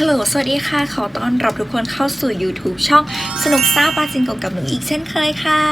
ฮัลโหล สวัสดีค่ะ ขอต้อนรับทุกคนเข้าสู่ YouTube ช่องสนุกซ่าปาจิงโกกับหนูอีกเช่นเคยค่ะ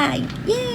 เย้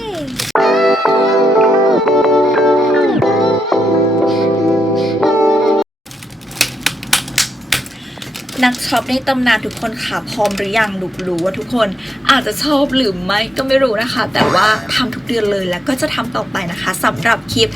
นักช็อปในตำนานทุกคนค่ะพร้อมหรือยังหนูรู้ว่าทุกคนอาจจะชอบหรือไม่ก็ไม่รู้นะคะ แต่ว่าทำทุกเดือนเลยแล้วก็จะทำต่อไปนะคะสำหรับคลิป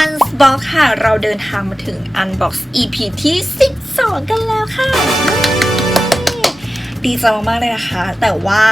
Unbox ค่ะ เราเดินทางมาถึง Unbox EP ที่ 12 กันแล้วค่ะ ดีใจมากๆเลยนะคะ แต่ว่า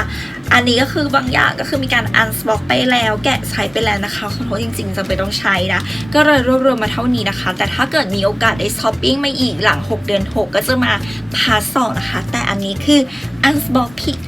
อันนี้ก็คือบางอย่างก็คือมีการอันสบ็อกไปแล้วแกะใช้ไปแล้วนะคะขอโทษจริงๆจะไปต้องใช้นะ ก็เลยรวบรวมมาเท่านี้นะคะ แต่ถ้าเกิดมีโอกาสได้ช้อปปิ้งมาอีกหลัง 6 เดือน 6 ก็จะมาพาร์ทสองนะคะ แต่อันนี้คืออันสบ็อกพิก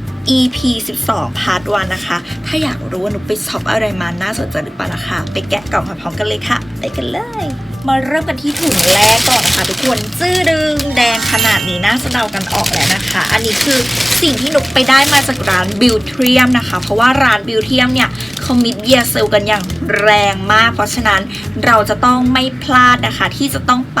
EP 12พาร์ท1นะคะ ถ้าอยากรู้ว่าหนูไปช็อปอะไรมาน่าสนใจหรือเปล่านะคะ ไปแกะกล่องพร้อมกันเลยค่ะ ไปกันเลย มาเริ่มกันที่ถุงแรกก่อนนะคะทุกคนจื้อดึงแดงขนาดนี้น่าจะเดากันออกแล้วนะคะ อันนี้คือสิ่งที่หนุกไปได้มาจากร้านบิวเทียมนะคะ เพราะว่าร้านบิวเทียมเนี่ยเขามิดเยียเซลกันอย่างแรงมาก เพราะฉะนั้นเราจะต้องไม่พลาดนะคะ ที่จะต้องไป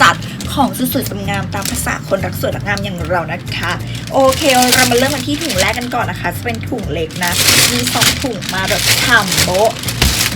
จัด ของสวยๆงามตามภาษาคนรักสวยรักงามอย่างเรานะคะ โอเค เรามาเริ่มกันที่ถุงแรกกันก่อนนะคะ จะเป็นถุงเล็กนะ มีสองถุงมาแบบฉ่ำโบ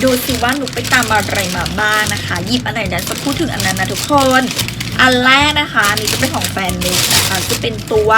ดูสิว่าหนูไปตามอะไรมาบ้างนะคะ หยิบอันไหนนั้นจะพูดถึงอันนั้นนะทุกคน อันแรกนะคะนี่จะเป็นของแฟนนุกนะคะจะเป็นตัว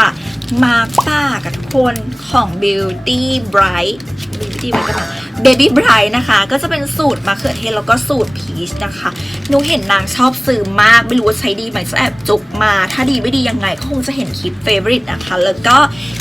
มาร์กปากกับทุกคนของ Beauty Bright Beauty Bright กันะ Baby Bright นะคะ ก็จะเป็นสูตรมะเขือเทศแล้วก็สูตรพีชนะคะหนูเห็นนางชอบซื้อมาก ไม่รู้ว่าใช้ดีไหมจะแอบจุกมา ถ้าดีไม่ดียังไงก็คงจะเห็นคลิป favorite นะคะ แล้วก็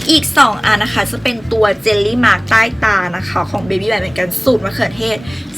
อีก 2อันนะคะ จะเป็นตัวเจลลี่มาร์กใต้ตานะคะ ของ Baby Bright เหมือนกันสูตรมะเขือเทศ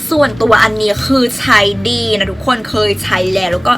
ส่วนตัวอันนี้คือใช้ดีนะทุกคนเคยใช้แล้วแล้วก็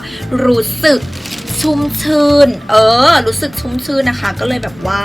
รู้สึก ชุ่มชื่น เออ รู้สึกชุ่มชื่นนะคะ ก็เลยแบบว่า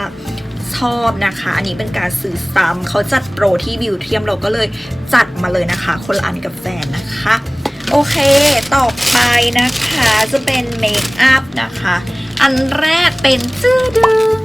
ชอบนะคะ อันนี้เป็นการซื้อซ้ำเขาจัดโปรที่บิวเทียมเราก็เลยจัดมาเลยนะคะ คนละอันกับแฟนนะคะ โอเค ต่อไปนะคะจะเป็นเมคอัพนะคะ อันแรกเป็นจื้อดึง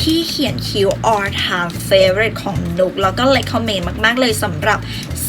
ที่เขียนคิว all time favorite ของนุกแล้วก็ recommend มาก ๆ เลยสำหรับ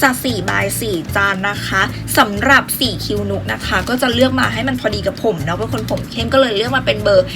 สสี่บายสี่จานนะคะสำหรับสี่คิวนุกนะคะ ก็จะเลือกมาให้มันพอดีกับผมเนาะเป็นคนผมเข้มก็เลยเลือกมาเป็นเบอร์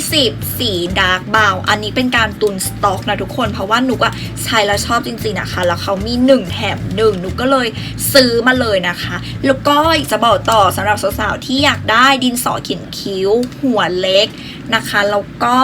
20 สีดาร์กบาวอันนี้เป็นการตุนสต็อกนะทุกคน เพราะว่านุกอะใช้แล้วชอบจริงๆนะคะ แล้วเขามี 1 แถม 1 นุกก็เลยซื้อมาเลยนะคะ แล้วก็อีกจะบอกต่อสำหรับสาวๆที่อยากได้ดินสอเขียนคิ้ว หัวเล็กนะคะแล้วก็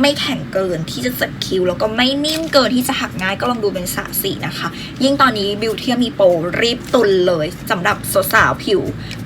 ไม่แข็งเกินที่จะจัดคิ้วแล้วก็ไม่นิ่มเกินที่จะหักง่ายก็ลองดูเป็นสาสีนะคะ ยิ่งตอนนี้บิวเทียมีโปรรีบตุนเลยสำหรับสาวๆผิว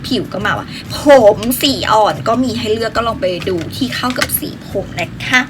ผิวก็มาว่าผมสีอ่อนก็มีให้เลือกก็ลองไปดูที่เข้ากับสีผมนะคะ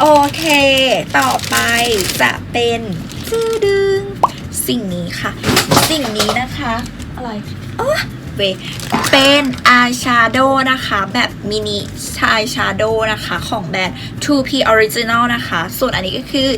โอเค ต่อไปจะเป็นจื้อดึง สิ่งนี้ค่ะ สิ่งนี้นะคะ อะไรเออเวเป็นอายแชโดว์นะคะ แบบมินิชายแชโดว์นะคะ ของแบรนด์ 2P Original นะคะ ส่วนอันนี้ก็คือ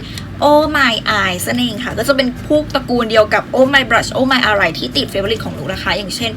Oh My Eyes นั่นเองค่ะ ก็จะเป็นพวกตระกูลเดียวกับ Oh My Brush Oh My อะไรที่ติดเฟเวอร์ลิของหนูนะคะ อย่างเช่น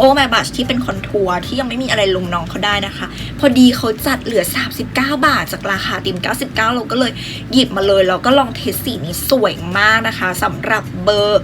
Oh My Brush ที่เป็นคอนทัวร์ที่ยังไม่มีอะไรลงน้องเขาได้นะคะ พอดีเขาจัดเหลือ 39 บาท จากราคาติม 99 เราก็เลยหยิบมาเลย แล้วก็ลองเทสสีนี้สวยมากนะคะสำหรับเบอร์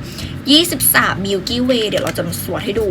23 Milky Way เดี๋ยวเราจะมาสวดให้ดู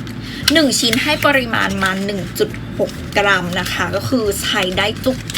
1 ชิ้นให้ปริมาณมา1.6 6 กรัมนะคะ ก็คือใช้ได้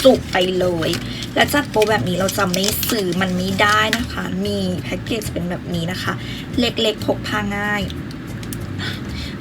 จุกๆไปเลย และจัดโปรแบบนี้เราจะไม่ซื้อมันไม่ได้นะคะ มีแพ็กเกจเป็นแบบนี้นะคะ เล็กๆพกพาง่าย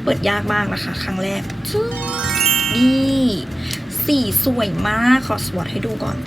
เปิดยากมากนะคะ ครั้งแรกนี่สีสวยมากขอสวอตให้ดูก่อน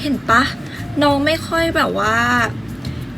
เห็นปะน้องไม่ค่อยแบบว่า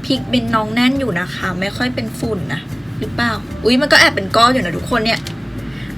พริกเป็นน้องแน่นอยู่นะคะ ไม่ค่อยเป็นฝุ่นนะหรือเปล่า อุ้ยมันก็แอบเป็นก้อนอยู่นะทุกคนเนี่ย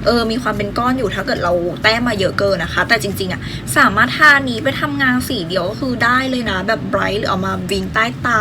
เออมีความเป็นก้อนอยู่ถ้าเกิดเราแต้มมาเยอะเกินนะคะ แต่จริงๆอะสามารถทานี้ไปทำงานสีเดียวก็คือได้เลยนะ แบบไบรท์หรือเอามาวิงใต้ตา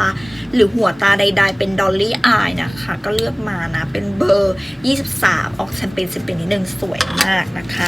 หรือหัวตาใด ๆ เป็นดอลลี่อายนะคะ ก็เลือกมานะ เป็นเบอร์ 23 ออกแชมเปญสิเป็นนิดนึงสวยมากนะคะ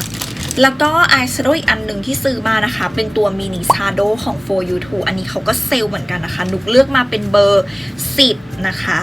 แล้วก็อายแชโดว์อีกอันหนึ่งที่ซื้อมานะคะ เป็นตัวมินิชาโดของ For You 2อันนี้เขาก็เซลเหมือนกันนะคะ นุกเลือกมาเป็นเบอร์ 10 นะคะ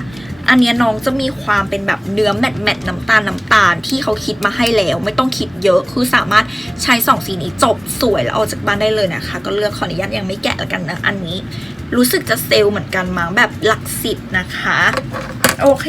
อันนี้น้องจะมีความเป็นแบบเนื้อแมตแมตน้ำตาลน้ำตาลที่เขาคิดมาให้แล้ว ไม่ต้องคิดเยอะคือสามารถใช้สองสีนี้จบสวยแล้วออกจากบ้านได้เลยนะคะ ก็เลือกขออนุญาตยังไม่แกะแล้วกันนะอันนี้ รู้สึกจะเซลล์เหมือนกันมั้งแบบหลักสิบนะคะ โอเค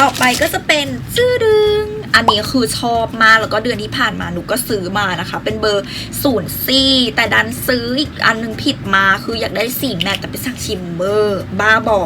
ต่อไปก็จะเป็นจื้อดึง อันนี้คือชอบมาก แล้วก็เดือนที่ผ่านมาหนูก็ซื้อมานะคะ เป็นเบอร์ศูนย์สี่แต่ดันซื้ออีกอันหนึงผิดมาคืออยากได้สีแมทแต่ไปสั่งชิมเบอร์บ้าบอ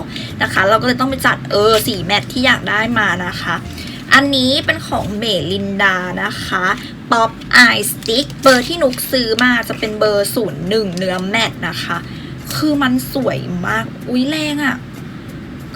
นะคะ เราก็เลยต้องไปจัดเออสีแมทที่อยากได้มานะคะอันนี้เป็นของเมลินดานะคะป๊อปไอสติ๊กเบอร์ที่นุกซื้อมาจะเป็นเบอร์ศูนย์หนึ่งเนื้อแมทนะคะ คือมันสวยมาก อุ้ยแรงอะ่ะ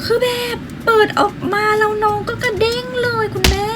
คือแบบเปิดออกมาแล้วน้องก็กระเด้งเลยคุณแม่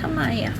ทำไมอะ่ะ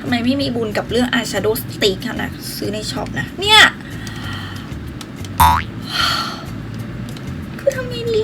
ทำไมไม่มีบุญกับเรื่องอายแชโดว์สติ๊กนะ ซื้อในช็อปนะ เนี่ย คือทำไงดี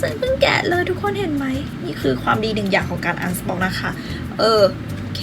ซึ่งเพิ่งแกะเลยทุกคนเห็นไหม นี่คือความดีหนึ่งอย่างของการอันสปอกนะคะ เออ โอเค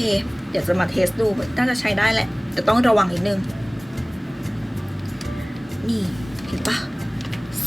เดี๋ยวจะมาเทสดู น่าจะใช้ได้แหละ แต่ต้องระวังนิดนึง นี่เห็นปะ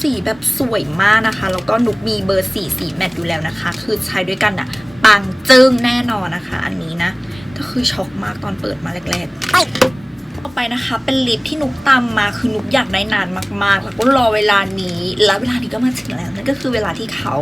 สีแบบสวยมากนะคะ แล้วก็นุกมีเบอร์สีสีแมทอยู่แล้วนะคะ คือใช้ด้วยกันอะปังจึ้งแน่นอนนะคะ อันนี้นะ ก็คือช็อกมากตอนเปิดมาแรกๆต่อไปนะคะ เป็นลิปที่นุกตามมาคือนุกอยากได้นานมากๆแล้วก็รอเวลานี้ แล้วเวลานี้ก็มาถึงแล้วนั่นก็คือเวลาที่เขา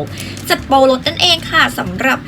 จัดโปรลดนั่นเองค่ะสำหรับ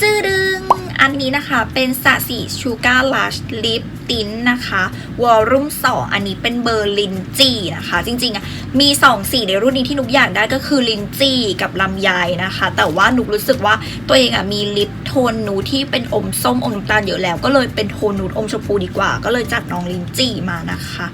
จื้อดึง อันนี้นะคะเป็นสะสีชูการ์ลัชลิปตินนะคะวอลลุ่ม2อันนี้เป็นเบอร์ลินจีนะคะ จริงๆอะมี 2 สีในรุ่นนี้ที่นุกอยากได้ก็คือลินจีกับลำไยนะคะ แต่ว่านุกรู้สึกว่าตัวเองอะมีลิปโทนนูที่เป็นอมส้มอมน้ำตาลเยอะแล้ว ก็เลยเป็นโทนนูอมชมพูดีกว่า ก็เลยจัดน้องลินจีมานะคะ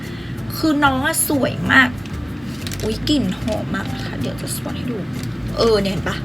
คือน้องอะสวยมาก อุ้ยกลิ่นหอมมากนะคะเดี๋ยวจะสวอตให้ดู เออเนี่ยเห็นปะ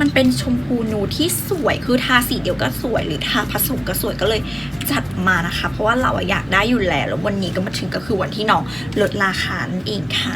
มันเป็นชมพูนูที่สวยคือทาสีเดียวก็สวย หรือทาผสมก็สวยก็เลยจัดมานะคะ เพราะว่าเราอะอยากได้อยู่แล้วแล้ววันนี้ก็มาถึงก็คือวันที่น้องลดราคานั่นเองค่ะ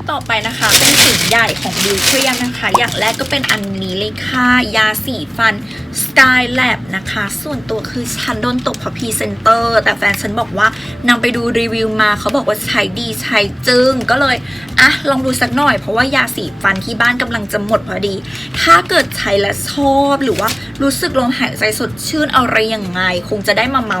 ต่อไปนะคะ เป็นสิ่งใหญ่ของบิวเทียมนะคะ อย่างแรกก็เป็นอันนี้เลยค่ะ ยาสีฟัน Sky Lab นะคะ ส่วนตัวคือฉันโดนตกพราะพรีเซนเตอร์ แต่แฟนฉันบอกว่านำไปดูรีวิวมาเขาบอกว่าใช้ดีใช้จึง ก็เลยอะลองดูสักหน่อยเพราะว่ายาสีฟันที่บ้านกำลังจะหมดพอดี ถ้าเกิดใช้และชอบหรือว่ารู้สึกลมหายใจสดชื่นอะไรยังไง คงจะได้มาเมา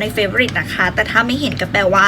ในเฟ v o r ริ e นะคะ แต่ถ้าไม่เห็นก็แปลว่า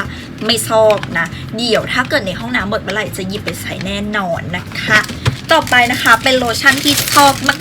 ไม่ชอบนะ เดี๋ยวถ้าเกิดในห้องน้ำหมดเมื่อไหร่จะหยิบไปใช้แน่นอนนะคะ ต่อไปนะคะเป็นโลชั่นที่ชอบมา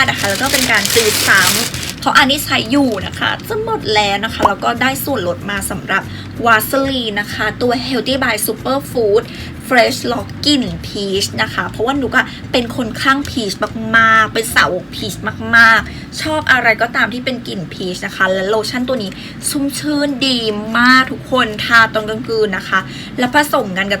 กๆๆๆๆนะคะ แล้วก็เป็นการซื้อซ้ำ เพราะอันนี้ใช้อยู่นะคะจะหมดแล้วนะคะ แล้วก็ได้ส่วนลดมาสำหรับวาสลีนะคะ ตัว Healthy by Superfood Fresh Lock กลิ่นพีชนะคะ เพราะว่านุกอะเป็นคนข้างพีชมากๆ เป็นสาวกพีชมากๆ ชอบอะไรก็ตามที่เป็นกลิ่นพีชนะคะ และโลชั่นตัวนี้ชุ่มชื่นดีมากทุกคนทาตอนกลางคืนนะคะ แล้วผสมกันกับ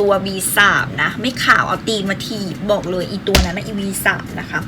ตัว V3 นะ ไม่ขาวเอาตีมาทีบอกเลยอีตัวนั้นนะอี V3 นะคะ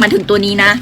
มาถึงตัวนี้นะ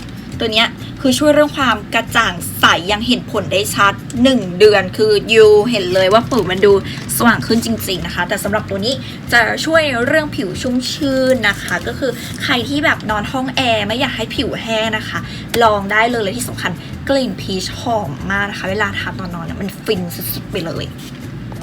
ตัวเนี้ยคือช่วยเรื่องความกระจ่างใสยังเห็นผลได้ชัด 1 เดือนคือยูเห็นเลยว่าปุ๋มันดูสว่างขึ้นจริง ๆนะคะ แต่สำหรับตัวนี้จะช่วยเรื่องผิวชุ่มชื่นนะคะ ก็คือใครที่แบบนอนห้องแอร์ไม่อยากให้ผิวแห้งนะคะ ลองได้เลยและที่สำคัญกลิ่นพีชหอมมากนะคะ เวลาทาตอนนอนเนี่ยมันฟินสุดๆไปเลย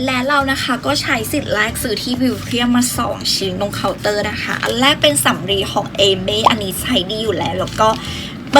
และเรานะคะก็ใช้สิทธิ์แรกซื้อที่บิวเทียมมา 2 ชิ้นตรงเคาน์เตอร์นะคะ อันแรกเป็นสำลีของเอเมอันนี้ใช้ดีอยู่แล้ว แล้วก็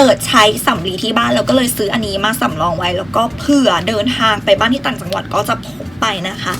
เปิดใช้สำลีที่บ้านแล้วก็เลยซื้ออันนี้มาสำรองไว้ แล้วก็เผื่อเดินทางไปบ้านที่ต่างจังหวัดก็จะพกไปนะคะ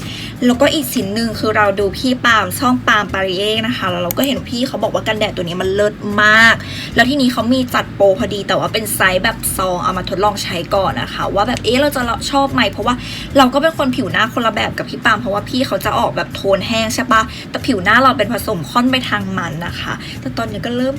แล้วก็อีกชิ้นหนึ่งคือเราดูพี่ปาล์มช่องปาล์มปาริเย่นะคะแล้วเราก็เห็นพี่เขาบอกว่ากันแดดตัวนี้มันเลิศมาก แล้วที่นี้เขามีจัดโปรพอดี แต่ว่าเป็นไซส์แบบซองเอามาทดลองใช้ก่อนนะคะ ว่าแบบเอ๊ะเราจะชอบไหมเพราะว่าเราก็เป็นคนผิวหน้าคนละแบบกับพี่ปาล์มเพราะว่าพี่เขาจะออกแบบโทนแห้งใช่ปะแต่ผิวหน้าเราเป็นผสมค่อนไปทางมันนะคะ แต่ตอนนี้ก็เริ่ม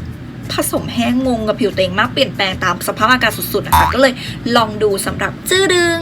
ผสมแห้งงงกับผิวตัวเองมากเปลี่ยนแปลงตามสภาพอากาศสุดๆนะคะก็เลยลองดูสำหรับจื้อดึง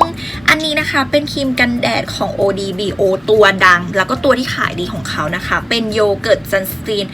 อันนี้นะคะเป็นครีมกันแดดของ ODBO ตัวดัง แล้วก็ตัวที่ขายดีของเขานะคะ เป็นโยเกิร์ตซันสกรีน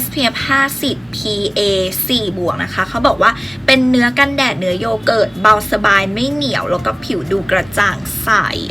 SPF 50 PA 4บวกนะคะเขาบอกว่าเป็นเนื้อกันแดดเนื้อโยเกิร์ตเบาสบายไม่เหนียวแล้วก็ผิวดูกระจ่างใส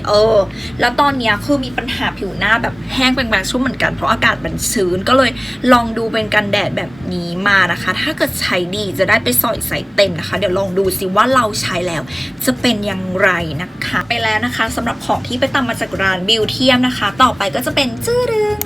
เออแล้วตอนเนี้ยคือมีปัญหาผิวหน้าแบบแห้งเป็นบางช่วงเหมือนกันเพราะอากาศมันชื้นก็เลยลองดูเป็นกันแดดแบบนี้มานะคะถ้าเกิดใช้ดีจะได้ไปสอยใส่เต็มนะคะ เดี๋ยวลองดูสิว่าเราใช้แล้ว จะเป็นอย่างไรนะคะ ไปแล้วนะคะสำหรับของที่ไปตามมาจากร้านบิวเทียมนะคะ ต่อไปก็จะเป็นจื้อดึง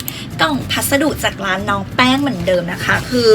กล่องพัสดุจากร้านน้องแป้งเหมือนเดิมนะคะ คือ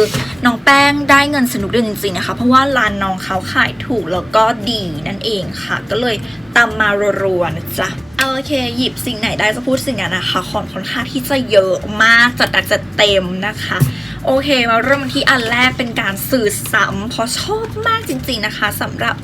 น้องแป้งได้เงินสนุกเดือนจริงๆนะคะ เพราะว่าร้านน้องเขาขายถูกแล้วก็ดีนั่นเองค่ะ ก็เลยตามมารัวๆนะจ๊ะโอเค หยิบสิ่งไหนได้จะพูดสิ่งนั้นนะคะของค่อนข้างที่จะเยอะมากจัดหนักจัดเต็มนะคะ โอเคมาเริ่มที่อันแรกเป็นการสื่อซ้ำเพราะชอบมากจริงๆนะคะสำหรับ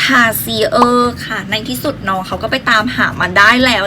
คาซีเออร์ค่ะ ในที่สุดน้องเขาก็ไปตามหามาได้แล้ว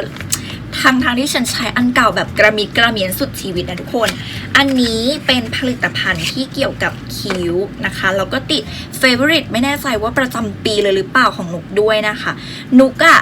ทางทางที่ฉันใช้อันเก่าแบบกระมิดกระเมียนสุดชีวิตนะทุกคน อันนี้เป็นผลิตภัณฑ์ที่เกี่ยวกับคิ้วนะคะ แล้วก็ติด favorite ไม่แน่ใจว่าประจำปีเลยหรือเปล่าของนุกด้วยนะคะ นุกอะ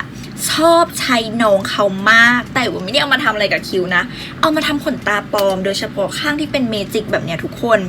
ชอบใช้น้องเขามาก แต่ว่าไม่ได้เอามาทำอะไรกับคิ้วนะ เอามาทำขนตาปลอม โดยเฉพาะข้างที่เป็นเมจิกแบบเนี้ยทุกคน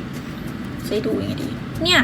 จะให้ดูยังไงดี เนี่ย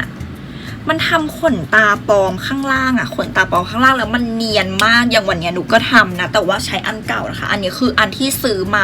มันทำขนตาปลอมข้างล่างอะขนตาปลอมข้างล่างแล้วมันเนียนมาก อย่างวันเนี้ยหนูก็ทำนะ แต่ว่าใช้อันเก่านะคะ อันนี้คืออันที่ซื้อมา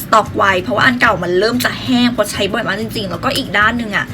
สต็อกไว้ เพราะว่าอันเก่ามันเริ่มจะแห้งเพราะใช้บ่อยมากจริง ๆ แล้วก็อีกด้านหนึ่งอะ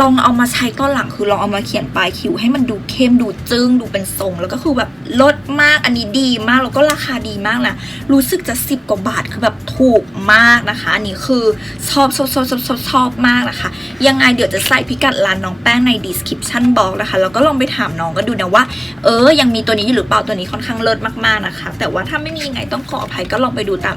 ลองเอามาใช้ก้อนหลังคือลองเอามาเขียนปลายคิ้วให้มันดูเข้มดูจึ้งดูเป็นทรง แล้วก็คือแบบลดมากอันนี้ดีมากแล้วก็ราคาดีมากนะรู้สึกจะสิบกว่าบาทคือแบบถูกมากนะคะอันนี้คือชอบชอบชอบชอบชอบชอบมากนะคะ ยังไงเดี๋ยวจะใส่พิกัดร้านน้องแป้งใน description box นะคะแล้วก็ลองไปถามน้องก็ดูนะว่า เออ ยังมีตัวนี้อยู่หรือเปล่าตัวนี้ค่อนข้างเลิศมากๆนะคะ แต่ว่าถ้าไม่มียังไงต้องขออภัยก็ลองไปดูตาม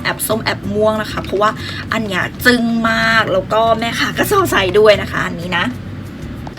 แอปส้มแอปม่วงนะคะ เพราะว่าอันเนี้ยจึ้งมากแล้วก็แม่ค่ะก็ชอบใส่ด้วยนะคะอันนี้นะ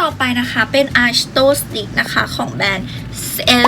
ต่อไปนะคะเป็น Eye Shadow Stick นะคะของแบรนด์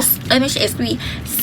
S เอ้ยไม่ใช่ SV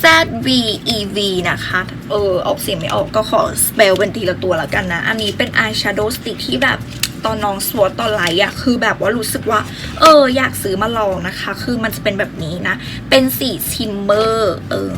ZVEV นะคะ เออ ออกเสียงไม่ออกก็ขอ spell เป็นทีละตัวแล้วกันนะ อันนี้เป็น Eye Shadow Stick ที่แบบตอนน้องสวดตอนไลท์อะคือแบบว่ารู้สึกว่า เออ อยากซื้อมาลองนะคะ คือมันจะเป็นแบบนี้นะ เป็นสีชิมเมอร์เออ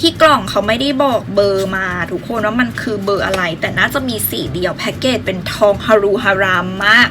ที่กล่องเขาไม่ได้บอกเบอร์มาทุกคนว่ามันคือเบอร์อะไร แต่น่าจะมีสีเดียวแพ็กเกจเป็นทองฮารูฮารามมาก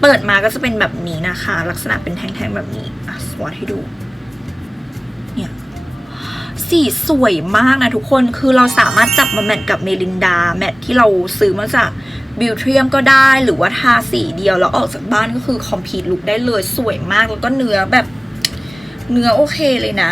เปิดมาก็จะเป็นแบบนี้นะคะ ลักษณะเป็นแท่งๆแบบนี้อะสวอตให้ดูเนี่ยสีสวยมากนะทุกคนคือเราสามารถจับมาแมทกับเมลินดา แมทที่เราซื้อมาจากบิวเทียมก็ได้หรือว่าทาสีเดียวแล้วออกจากบ้านก็คือคอมพลีทลุกได้เลยสวยมากแล้วก็เนื้อแบบเนื้อโอเคเลยนะ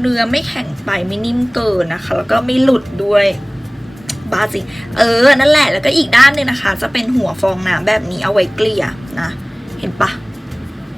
เนื้อไม่แข็งไปไม่นิ่มเกินนะคะ แล้วก็ไม่หลุดด้วย บ้าจริงเออ นั่นแหละ แล้วก็อีกด้านหนึงนะคะ จะเป็นหัวฟองน้ำแบบนี้เอาไว้เกลี่ยนะ เห็นปะ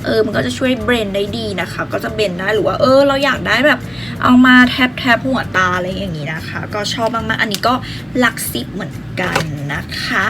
เออ มันก็จะช่วยเบรนได้ดีนะคะ ก็จะเบรนได้หรือว่า เออ เราอยากได้แบบ เอามาแทบแทบหัวตาอะไรอย่างนี้นะคะ ก็ชอบมากๆ อันนี้ก็หลักสิบเหมือนกันนะคะ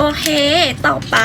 โอเค ต่อไป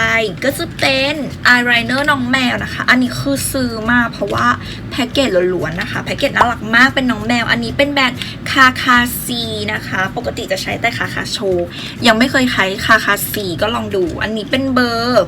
ก็จะเป็นอายไลเนอร์น้องแมวนะคะ อันนี้คือซื้อมาเพราะว่าแพ็กเกจล้วนๆนะคะ แพ็กเกจน่ารักมากเป็นน้องแมว อันนี้เป็นแบรนด์คาคาซีนะคะ ปกติจะใช้แต่คาคาโช ยังไม่เคยใช้คาคาซีก็ลองดู อันนี้เป็นเบอร์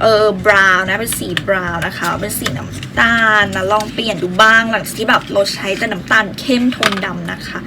เออบราวน์นะ เป็นสีบราวน์นะคะ เป็นสีน้ำตาลนะ ลองเปลี่ยนดูบ้างหลังจากที่แบบเราใช้แต่น้ำตาลเข้มโทนดำนะคะ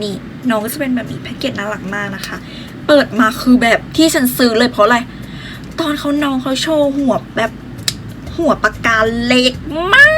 นี่น้องก็จะเป็นแบบนี้แพ็กเกจน่ารักมากนะคะ เปิดมาคือแบบที่ฉันซื้อเลยเพราะอะไร ตอนเขาน้องเขาโชว์หัวแบบหัวปากกาเล็กมา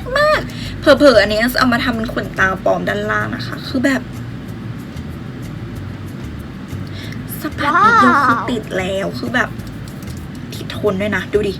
กมากเผลอๆอันนี้เอามาทำเป็นขนตาปลอมด้านล่างนะคะ คือแบบสะพัดเดียวคือติดแล้วคือแบบ ที่ทนด้วยนะ ดูดิ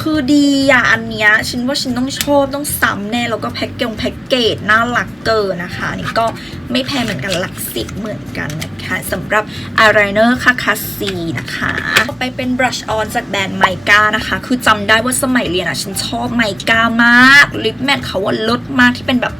คือดีอะอันเนี้ยฉันว่าฉันต้องชอบต้องซ้ำแน่แล้วก็แพ็กเกจแพ็กเกจน่ารักเกินนะคะ นี่ก็ไม่แพงเหมือนกันหลักสิบเหมือนกันนะคะสำหรับอายไลเนอร์คาคาซีนะคะต่อไปเป็นบรัชออนจากแบรนด์ไมกานะคะ คือจำได้ว่าสมัยเรียนอะฉันชอบไมกามากลิปแมทเขาว่าลดมากที่เป็นแบบ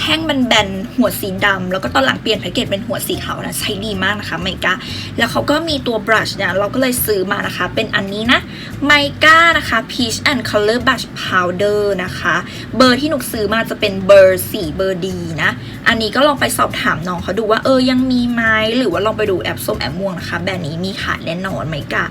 แท่งมันแบนหัวสีดำแล้วก็ตอนหลังเปลี่ยนแพ็กเกจเป็นหัวสีขาวนะใช้ดีมากนะคะไมกาแล้วเขาก็มีตัวบรัชเนี่ยเราก็เลยซื้อมานะคะ เป็นอันนี้นะไมกานะคะ Peach and Color Brush Powder นะคะ เบอร์ที่หนูซื้อมาจะเป็นเบอร์สีเบอร์ดีนะ อันนี้ก็ลองไปสอบถามน้องเขาดูว่าเออยังมีไหมหรือว่าลองไปดูแอปส้มแอปม่วงนะคะแบรนด์นี้มีขายแน่นอนไมกา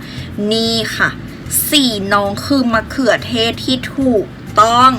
นี่ค่ะสีน้องคือมะเขือเทศที่ถูกต้อง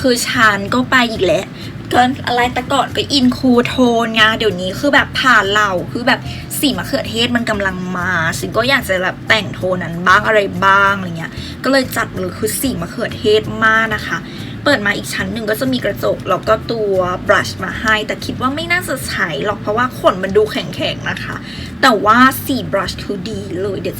คือฉันก็ไปอีกแล้ว เกินอะไรแต่ก่อนก็อินคูโทนไงเดี๋ยวนี้คือแบบผ่านเหล่าคือแบบสีมะเขือเทศมันกำลังมาสิงก็อยากจะแบบแต่งโทนนั้นบ้างอะไรบ้างอะไรเงี้ย ก็เลยจัดเลยคือสีมะเขือเทศมากนะคะ เปิดมาอีกชั้นหนึ่งก็จะมีกระจกแล้วก็ตัวบรัชมาให้ แต่คิดว่าไม่น่าจะใช้หรอกเพราะว่าขนมันดูแข็งๆนะคะ แต่ว่าสีบรัชคือดีเลย เดี๋ยว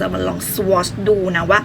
จะมาลองสวอชดูนะว่า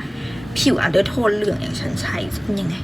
ผิวอันเดอร์โทนเหลืองอย่างฉันใช้จะเป็นยังไง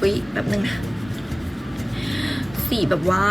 อุ้ยแบบนึงนะ สีแบบว่า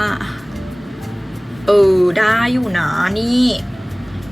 เออ ได้อยู่นะนี่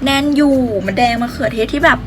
แน่นอยู่มันแดงมะเขือเทศที่แบบ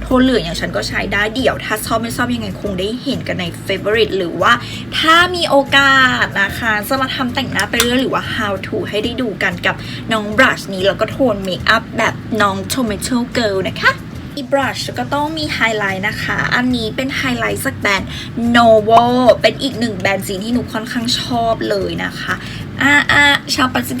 โทนเหลืองอย่างฉันก็ใช้ได้เดี๋ยวถ้าชอบไม่ชอบยังไงคงได้เห็นกันใน favorite หรือว่าถ้ามีโอกาสนะคะจะมาทำแต่งหน้าไปเรื่อยหรือว่า how to ให้ได้ดูกันกับน้องบรัชนี้แล้วก็โทนเมคอัพแบบน้อง tomato girl นะคะ มีบรัชก็ต้องมีไฮไลท์นะคะ อันนี้เป็นไฮไลท์จากแบรนด์ Novo เป็นอีกหนึ่งแบรนด์สีที่หนูค่อนข้างชอบเลยนะคะอ่าอ่าชาวปัซิโ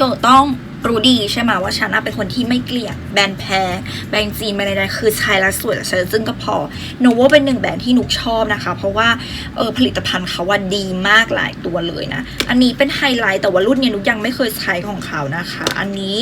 กต้องรู้ดีใช่ไหมว่าฉันเป็นคนที่ไม่เกลียดแบรนด์แพงแบรนด์จีนแบรนด์ใดๆคือใช้แล้วสวยแล้วใช้แล้วจึ้งก็พอ Novo เป็นหนึ่งแบรนด์ที่หนูชอบนะคะ เพราะว่าเออผลิตภัณฑ์เขาว่าดีมากหลายตัวเลยนะ อันนี้เป็นไฮไลท์แต่ว่ารุ่นเนี้ยหนุกยังไม่เคยใช้ของเขานะคะ อันนี้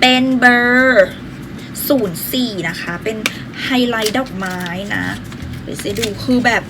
เป็นเบอร์ 04 นะคะ เป็นไฮไลท์ดอกไม้นะเดี๋ยวจะดูคือแบบ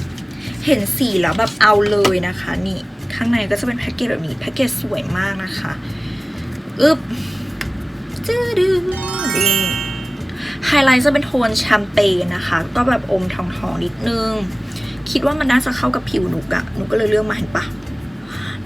เห็นสีแล้วแบบเอาเลยนะคะ นี่ข้างในก็จะเป็นแพ็กเกจแบบนี้แพ็กเกจสวยมากนะคะอึบจื้อดื้อดีไฮไลท์จะเป็นโทนแชมเปญนะคะ ก็แบบอมทองๆนิดนึง คิดว่ามันน่าจะเข้ากับผิวหนุกอะหนูก็เลยเลือกมาเห็นปะ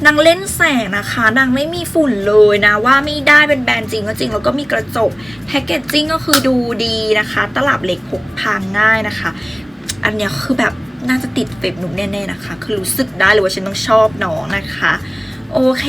นางเล่นแสงนะคะ นางไม่มีฝุ่นเลยนะ ว่าไม่ได้เป็นแบรนด์จริงก็จริง แล้วก็มีกระจกแพคเกจจิ้งก็คือดูดีนะคะ ตลับเหล็กพกพางง่ายนะคะ อันเนี้ยคือแบบน่าจะติดเฟบหนุกแน่ๆนะคะ คือรู้สึกได้เลยว่าฉันต้องชอบน้องนะคะ โอเค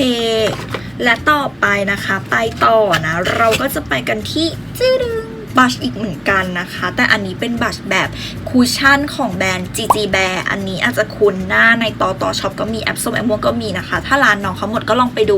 และต่อไปนะคะ ไปต่อนะ เราก็จะไปกันที่จื้อดึง บัชอีกเหมือนกันนะคะ แต่อันนี้เป็นบัชแบบคูชั่นของแบรนด์ GG Bear อันนี้อาจจะคุ้นหน้าในต่อต่อช็อปก็มีแอปส้มแอปม่วงก็มีนะคะ ถ้าร้านน้องเขาหมดก็ลองไปดู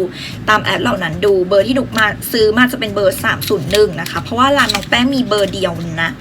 ตามแอปเหล่านั้นดูเบอร์ที่หนุกมาซื้อมาจะเป็นเบอร์ 301 นะคะ เพราะว่าร้านน้องแป้งมีเบอร์เดียวนะ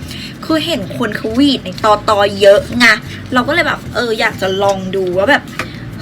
คือเห็นคนเขาวีดในตอตอเยอะไงเราก็เลยแบบเอออยากจะลองดูว่าแบบ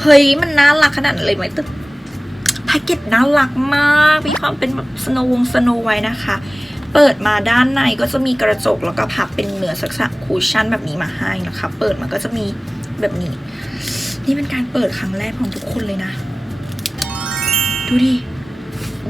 เฮ้ยมันน่ารักขนาดนั้นเลยไหมแต่แพ็กเกจน่ารักมาก มีความเป็นแบบสโนวงสโนไว้นะคะ เปิดมาด้านในก็จะมีกระจกแล้วก็พับเป็นเหนือสักษะคูชั่นแบบนี้มาให้นะคะ เปิดมาก็จะมีแบบนี้ นี่เป็นการเปิดครั้งแรกของทุกคนเลยนะ ดูดิ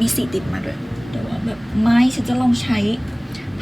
มีสีติดมาด้วยเดี๋ยวว่าแบบไม่ฉันจะลองใช้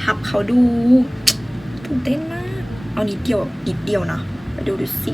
พับเขาดูตื่นเต้นมาก เอานิดเดียวนิดเดียวนะไปดูดูสิ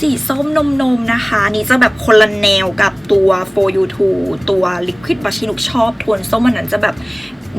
สีส้มนมนมนะคะ นี่จะแบบคนละแนวกับตัว for you to ตัว liquid brush ที่หนุกชอบโทนส้มมันนั้นจะแบบ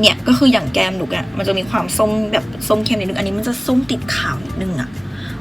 เนี่ยก็คืออย่างแก้มหนุกอะมันจะมีความส้มแบบส้มเข้มนิดนึงอันนี้มันจะส้มติดขาวนิดนึงอะ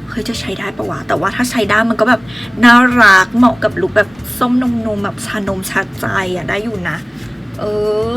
เฮ้ยจะใช้ได้ปะวะแต่ว่าถ้าใช้ได้มันก็แบบน่ารักเหมาะกับลุคแบบส้มนมนมแบบชานมชาใจอะได้อยู่นะ เอ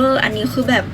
อ อันนี้คือแบบ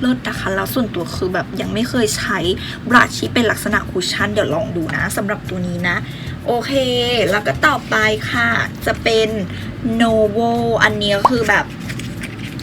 เลิศนะคะ แล้วส่วนตัวคือแบบยังไม่เคยใช้บรัชที่เป็นลักษณะคุชชั่น เดี๋ยวลองดูนะสำหรับตัวนี้นะ โอเค แล้วก็ต่อไปค่ะ จะเป็น Novo อันนี้คือแบบ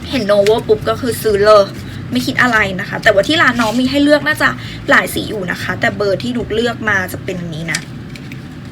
เห็น Novo ปุ๊บก็คือซื้อเลยไม่คิดอะไรนะคะ แต่ว่าที่ร้านน้องมีให้เลือกน่าจะหลายสีอยู่นะคะ แต่เบอร์ที่ดูเลือกมาจะเป็นอันนี้นะ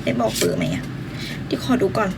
ได้บอกเบอร์ไหมอะที่ขอดูก่อน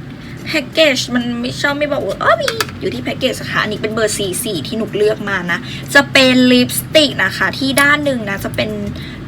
แพ็กเกจมันไม่ชอบไม่บอกว่าอ๋อมีอยู่ที่แพ็กเกจค่ะอันนี้เป็นเบอร์44ที่หนุกเลือกมานะ จะเป็นลิปสติกนะคะ ที่ด้านหนึ่งนะจะเป็น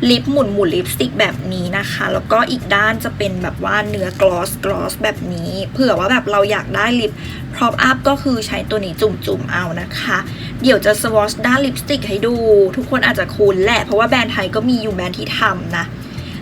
ลิปหมุนหมุนลิปสติกแบบนี้นะคะ แล้วก็อีกด้านจะเป็นแบบว่าเนื้อกลอสกลอสแบบนี้เผื่อว่าแบบเราอยากได้ลิปพรอปอัพก็คือใช้ตัวนี้จุ่มๆเอานะคะ เดี๋ยวจะสวอชด้านลิปสติกให้ดู ทุกคนอาจจะคุ้นแหละเพราะว่าแบรนด์ไทยก็มีอยู่แบรนด์ที่ทำนะ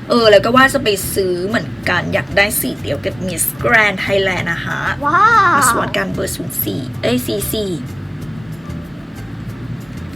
เออแล้วก็ว่าจะไปซื้อเหมือน กันอยากได้สีเดียวกับ Miss Grand Thailand นะคะว้ามาสวนกันเบอร์ศูนย์สี่เอ้ยสี่สี่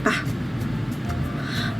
ปะ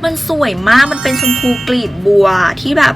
มันสวยมากมันเป็นชมพูกลีบบัวที่แบบ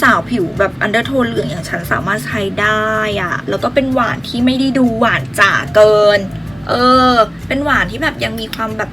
สาวผิวแบบอันเดอร์โทนเหลืองอย่างฉันสามารถใช้ได้อะแล้วก็เป็นหวานที่ไม่ได้ดูหวานจ๋าเกิน เออ เป็นหวานที่แบบยังมีความแบบ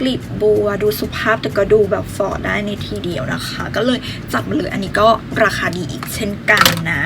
กลีบบัวดูสุภาพแต่ก็ดูแบบฟอร์ได้ในทีเดียวนะคะ ก็เลยจับมาเลยอันนี้ก็ราคาดีอีกเช่นกันนะ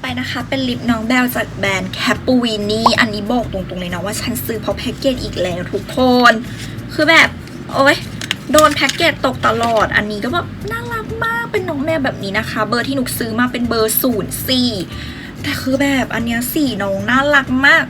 ไปนะคะ เป็นลิปน้องแบลจากแบรนด์แคปปูวินี่อันนี้บอกตรงๆเลยนะว่าฉันซื้อเพราะแพ็กเกจอีกแล้วทุกคน คือแบบ โอ้ยโดนแพ็กเกจตกตลอด อันนี้ก็แบบน่ารักมากเป็นน้องแมวแบบนี้นะคะ เบอร์ที่หนุกซื้อมาเป็นเบอร์ศูนย์สี่แต่คือแบบอันเนี้ยสีน้องน่ารักมาก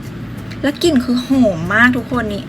แล้วกลิ่นคือหอมมากทุกคนนี่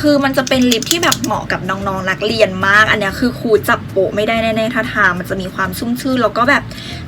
คือมันจะเป็นลิปที่แบบเหมาะกับน้องๆนักเรียนมาก อันเนี้ยคือครูจับโปะไม่ได้แน่ๆถ้าทามันจะมีความชุ่มชื่นแล้วก็แบบ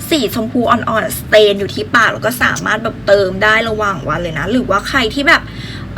สีชมพูอ่อนๆสเตนอยู่ที่ปากแล้วก็สามารถแบบเติมได้ระหว่างวันเลยนะ หรือว่าใครที่แบบ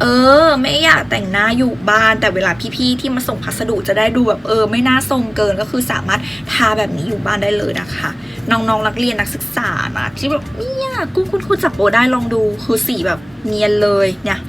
เออ ไม่อยากแต่งหน้าอยู่บ้าน แต่เวลาพี่ๆที่มาส่งพัสดุจะได้ดูแบบเออ ไม่น่าทรงเกินก็คือสามารถทาแบบนี้อยู่บ้านได้เลยนะคะ น้องๆนักเรียนนักศึกษานะที่แบบเนี่ยกูคุณครูจับโปะได้ลองดูคือสีแบบเนียนเลยเนี่ย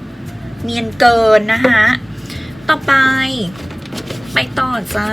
เนียนเกินนะคะ ต่อไป ไปต่อจ้า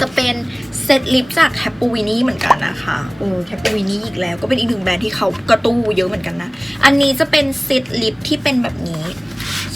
จะเป็นเซตลิปจากแคปปูวินี่เหมือนกันนะคะเออแคปปูวินี่อีกแล้วก็เป็นอีกหนึ่งแบรนด์ที่เขากระตู้เยอะเหมือนกันนะ อันนี้จะเป็นเซตลิปที่เป็นแบบนี้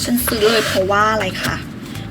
ฉันซื้อเลยเพราะว่าอะไรคะ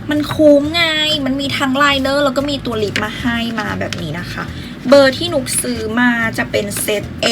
มันคุ้มไง มันมีทั้งไลเนอร์แล้วก็มีตัวลิปมาให้มาแบบนี้นะคะ เบอร์ที่หนุกซื้อมาจะเป็นเซต A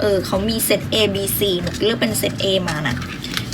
เออเขามีเซต A B C หนุกเลือกเป็นเซต A มานะ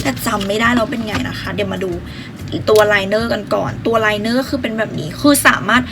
แต่จำไม่ได้แล้วเป็นไงนะคะ เดี๋ยวมาดู ตัวไลเนอร์กันก่อน ตัวไลเนอร์คือเป็นแบบนี้ คือสามารถ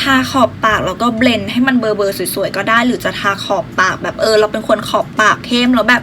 ทาขอบปากแล้วก็เบลนให้มันเบอร์เบอร์สวยๆก็ได้ หรือจะทาขอบปากแบบเออ เราเป็นคนขอบปากเข้มแล้วแบบ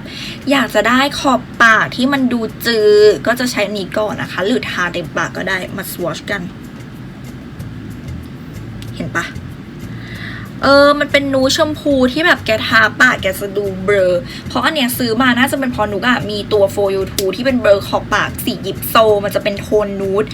อยากจะได้ขอบปากที่มันดูจืดก็จะใช้นนี้ก่อนนะคะ หรือทาเต็มปากก็ได้มาสวอชกัน เห็นปะ เออ มันเป็นนูชมพูที่แบบแกทาปากแกจะดูเบลอ เพราะอันเนี้ยซื้อมาน่าจะเป็นพอนุกอะมีตัว for you 2ที่เป็นเบลอขอบปากสียิปโซ มันจะเป็นโทนนูด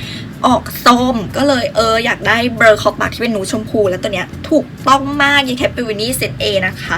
ออกส้มก็เลยเอออยากได้เบลอขอบปากที่เป็นนูชมพู แล้วตัวเนี้ยถูกต้องมากยังแคปปิวินี่เซตเอนะคะ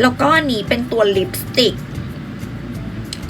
แล้วก็อันนี้เป็นตัวลิปสติก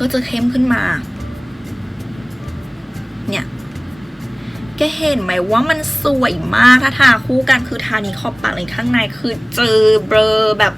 ก็จะเข้มขึ้นมา เนี่ย แกเห็นไหมว่ามันสวยมากถ้าทาคู่กันคือทานี้ขอบปากเลยข้างในคือเจอเบลอแบบ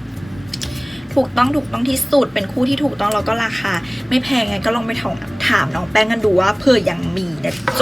ถูกต้องถูกต้องที่สุดเป็นคู่ที่ถูกต้องแล้วก็ราคา ไม่แพงไงก็ลองไปถามถามน้องแป้งกันดูว่าเผื่อยังมีนะโจ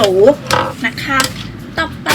นะคะ ต่อไป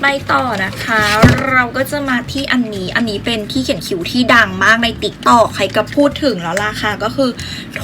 ไปต่อนะคะ เราก็จะมาที่อันนี้อันนี้เป็นที่เขียนคิ้วที่ดังมากในติ๊กต็อกใครก็พูดถึงแล้วราคาก็คือ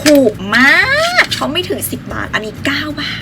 ถูกมากเขาไม่ถึง 10 บาท อันนี้ 9 บาท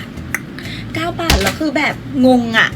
บาทแล้วคือแบบงงอะ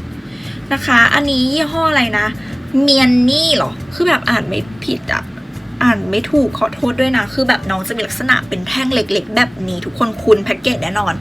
นะคะ อันนี้ยี่ห้ออะไรนะ เมียนนี่เหรอ คือแบบอ่านไม่ผิดอะอ่านไม่ถูกขอโทษด้วยนะ คือแบบน้องจะมีลักษณะเป็นแท่งเล็ก ๆ แบบนี้ทุกคนคุณแพ็กเกจแน่นอน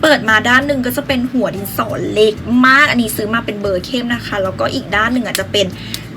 เปิดมาด้านหนึ่งก็จะเป็นหัวดินสอเล็กมาก อันนี้ซื้อมาเป็นเบอร์เข้มนะคะ แล้วก็อีกด้านหนึ่งอาจจะเป็น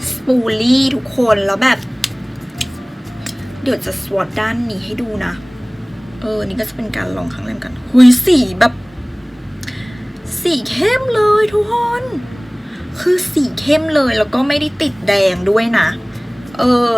สปูลี่ทุกคนแล้วแบบ เดี๋ยวจะสวอตด้านนี้ให้ดูนะ เออ นี่ก็จะเป็นการลองครั้งแรกกัน หุยสีแบบ สีเข้มเลยทุกคน คือสีเข้มเลยแล้วก็ไม่ได้ติดแดงด้วยนะ เออ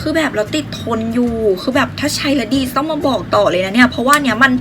คือแบบเราติดทนอยู่ คือแบบถ้าใช้แล้วดีต้องมาบอกต่อเลยนะเนี่ย เพราะว่าเนี้ยมัน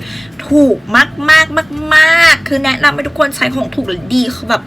ถูกมากมากมากมากๆคือแนะนำให้ทุกคนใช้ของถูกหรือดีคือแบบ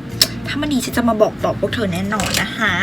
ถ้ามันดีฉันจะมาบอกต่อพวกเธอแน่นอนนะคะ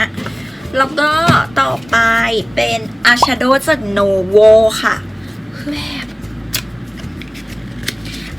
แล้วก็ต่อไปเป็นอาชาโดจากโนโวค่ะคือแบบ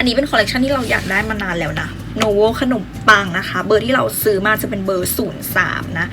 นนี้เป็นคอลเลกชันที่เราอยากได้มานานแล้วนะโนโวขนมปังนะคะ เบอร์ที่เราซื้อมาจะเป็นเบอร์ศูนย์สามนะ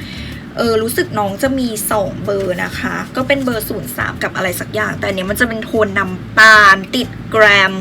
เออรู้สึกน้องจะมี 2 เบอร์นะคะ ก็เป็นเบอร์ 03 กับอะไรสักอย่าง แต่เนี้ยมันจะเป็นโทนน้ำตาลติดแกรม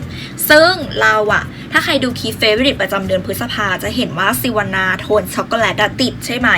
ซึ่งเราอะ ถ้าใครดูคีเฟเวอริตประจำเดือนพฤษภาจะเห็นว่าซิวานาโทนช็อกโกแลตติดใช่ไหม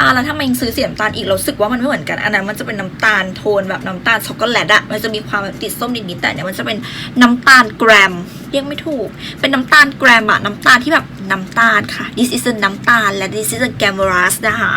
อ่าแล้วถ้ามันยังซื้อสีน้ำตาลอีกเราสึกว่ามันไม่เหมือนกันอันนั้นมันจะเป็นน้ำตาลโทนแบบน้ำตาลช็อกโกแลตอะมันจะมีความแบบติดส้มนิดๆแต่อันเนี้ยมันจะเป็นน้ำตาลแกรมเรียกไม่ถูก เป็นน้ำตาลแกรมอะน้ำตาลที่แบบน้ำตาลค่ะ this is a น้ำตาลและ this is a glamorous นะคะ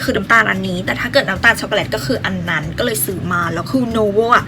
คือน้ำตาลอันนี้ แต่ถ้าเกิดน้ำตาลช็อกโกแลตก็คืออันนั้นก็เลยซื้อมาแล้วคือโนโวอะ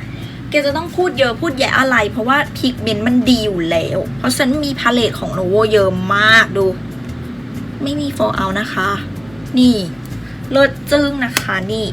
กจะต้องพูดเยอะพูดแยะอะไร เพราะว่าพิกเมนต์มันดีอยู่แล้ว เพราะฉันมีพาเลตของโนโวเยอะมากดู ไม่มี for out นะคะ นี่เลิศจึ้งนะคะนี่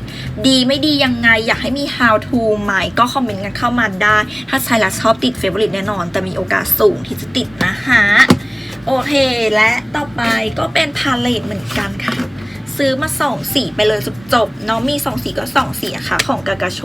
ดีไม่ดียังไงอยากให้มี how to ไหม่ก็คอมเมนต์กันเข้ามาได้ ถ้าใช้แล้วชอบติด favorite แน่นอน แต่มีโอกาสสูงที่จะติดนะคะ โอเคและต่อไปก็เป็นพาเลตเหมือนกันค่ะ ซื้อมาสองสีไปเลยจบเน้องมีสองสีก็สองสีค่ะ ของกากาโช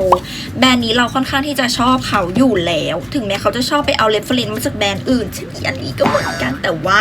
แบรนด์นี้เราค่อนข้างที่จะชอบเขาอยู่แล้ว ถึงแม้เขาจะชอบไปเอาเรฟเฟรนซ์มาจากแบรนด์อื่นเช่นอันนี้ก็เหมือนกันแต่ว่า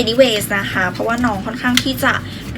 anyways นะคะ เพราะว่าน้องค่อนข้างที่จะ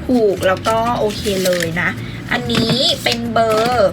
ถูกแล้วก็โอเคเลยนะ อันนี้เป็นเบอร์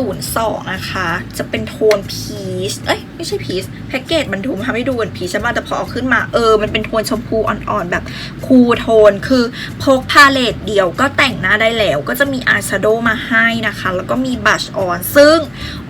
02 นะคะ จะเป็นโทนพีช เอ้ย ไม่ใช่พีช แพ็กเกจมันถูกทำให้ดูเหมือนพีชใช่ไหมแต่พอเอาขึ้นมา เออ มันเป็นโทนชมพูอ่อนๆ แบบคูลโทน คือพกพาเลตเดียวก็แต่งหน้าได้แล้ว ก็จะมีอายแชโดว์มาให้นะคะ แล้วก็มีบัชออน ซึ่ง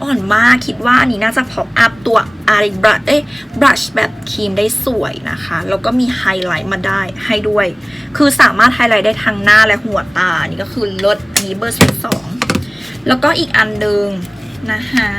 อ่อนมาก คิดว่าอันนี้น่าจะพออัพตัวอายบรัชเอ้ยบรัชแบบครีมได้สวยนะคะ แล้วก็มีไฮไลท์มาได้ให้ด้วย คือสามารถไฮไลท์ได้ทั้งหน้าและหัวตา นี่ก็คือลดอันนี้เบอร์สิบสอง แล้วก็อีกอันหนึ่งนะคะ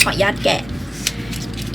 ขออนุญาตแกะ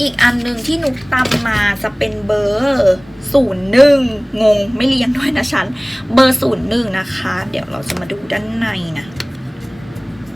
อีกอันหนึ่งที่นุกตำมาจะเป็นเบอร์ศูนย์หนึ่งงงไม่เรียงด้วยนะฉัน เบอร์ศูนย์หนึ่งนะคะ เดี๋ยวเราจะมาดูด้านในนะ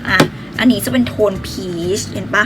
อะอันนี้จะเป็นโทนพีชเห็นปะ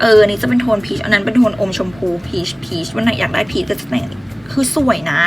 เอออันนี้จะเป็นโทนพีชอันนั้นเป็นโทนอมชมพูพีชพีชวันไหนอยากได้พีชก็จะแต่งคือสวยนะ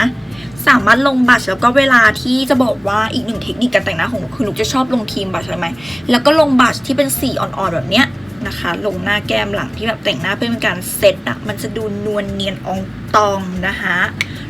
สามารถลงบัชแล้วก็เวลาที่จะบอกว่าอีกหนึ่งเทคนิคการแต่งหน้าของหนูคือหนูจะชอบลงครีมบัชใช่ไหมแล้วก็ลงบัชที่เป็นสีอ่อนๆแบบเนี้ยนะคะ ลงหน้าแก้มหลังที่แบบแต่งหน้าเพื่อเป็นการเซตอะมันจะดูนวลเนียนอองตองนะคะ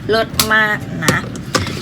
เลิศมากนะ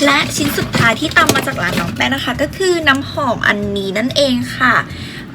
และชิ้นสุดท้ายที่ตามมาจากร้านน้องแป้งนะคะ ก็คือน้ำหอมอันนี้นั่นเองค่ะ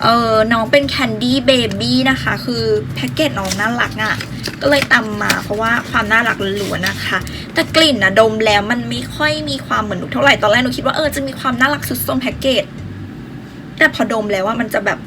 เออน้องเป็นแคนดี้เบบี้นะคะ คือแพ็กเกจน้องน่ารักอะ่ะ ก็เลยตำมาเพราะว่าความน่ารักล้วนๆนะคะ แต่กลิ่นนะดมแล้วมันไม่ค่อยมีความเหมือนหนูเท่าไหร่ ตอนแรกหนูคิดว่าเออจะมีความน่ารักสุดส้มแพ็กเกจ แต่พอดมแล้วว่ามันจะแบบ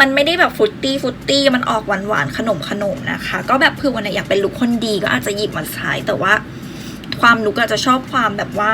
มันไม่ได้แบบฟุตตี้ฟุตตี้มันออกหวานหวานขนมขนมนะคะ ก็แบบคือวันไหนอยากเป็นลุคคนดีก็อาจจะหยิบมาใช้แต่ว่า ความลุกอาจจะชอบความแบบว่า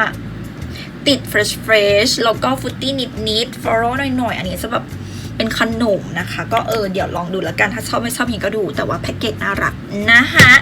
ติด fresh fresh แล้วก็ฟุตตี้นิดนิดฟลอรัลหน่อยๆ อันนี้จะแบบเป็นขนมนะคะ ก็เออเดี๋ยวลองดูแล้วกันถ้าชอบไม่ชอบยังก็ดู แต่ว่าแพ็กเกจน่ารักนะคะ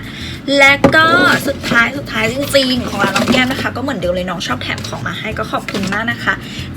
และก็สุดท้ายสุดท้ายจริงๆ ของร้านน้องแก้มนะคะ ก็เหมือนเดิมเลยน้องชอบแถมของมาให้ก็ขอบคุณมากนะคะ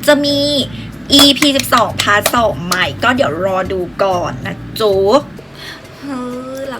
จะมี EP 12พาร์ท2ใหม่ก็เดี๋ยวรอดูก่อนนะจุ๊บ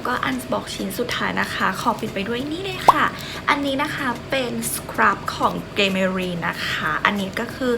ก็อันบอกชิ้นสุดท้ายนะคะ ขอปิดไปด้วยนี่เลยค่ะ อันนี้นะคะเป็นสครับของเกเมรีนะคะ อันนี้ก็คือ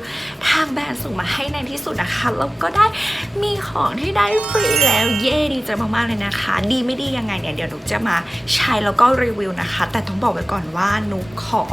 ทางแบรนด์ส่งมาให้ในที่สุดนะคะ แล้วก็ได้มีของที่ได้ฟรีแล้วเย่ดีใจมากๆเลยนะคะ ดีไม่ดียังไงเนี่ยเดี๋ยวหนูจะมาใช้แล้วก็รีวิวนะคะ แต่ต้องบอกไว้ก่อนว่าหนูขอ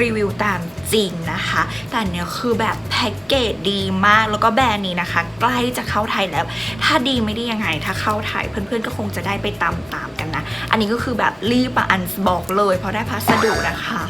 รีวิวตามจริงนะคะ แต่อันเนี่ยคือแบบแพ็กเกจดีมากแล้วก็แบรนด์นี้นะคะ ใกล้จะเข้าไทยแล้ว ถ้าดีไม่ดียังไง ถ้าเข้าไทยเพื่อนๆก็คงจะได้ไปตามตามกันนะ อันนี้ก็คือแบบรีบอันบอกเลยเพราะได้พัสดุนะคะ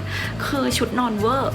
คือชุดนอนเวอร์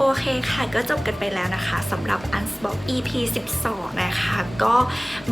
โอเคค่ะก็จบกันไปแล้วนะคะสำหรับ Unbox EP 12 นะคะ ก็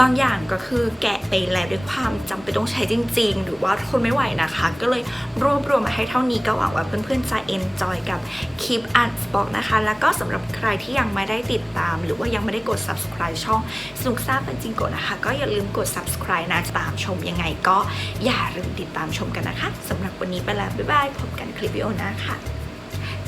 บางอย่างก็คือแกะไปแล้วด้วยความจำเป็นต้องใช้จริง ๆ หรือว่าทนไม่ไหวนะคะ ก็เลยรวบรวมมาให้เท่านี้ก็หวังว่าเพื่อนๆจะ enjoy กับคลิป Unbox นะคะ แล้วก็สำหรับใครที่ยังไม่ได้ติดตาม หรือว่ายังไม่ได้กด subscribe ช่องสนุกซ่าเป็นจริงกดนะคะ ก็อย่าลืมกด subscribe นะตามชมยังไงก็อย่าลืมติดตามชมกันนะคะสำหรับวันนี้ไปแล้วบ๊ายบายพบกันคลิปวิดีโอหน้าค่ะ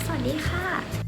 สวัสดีค่ะ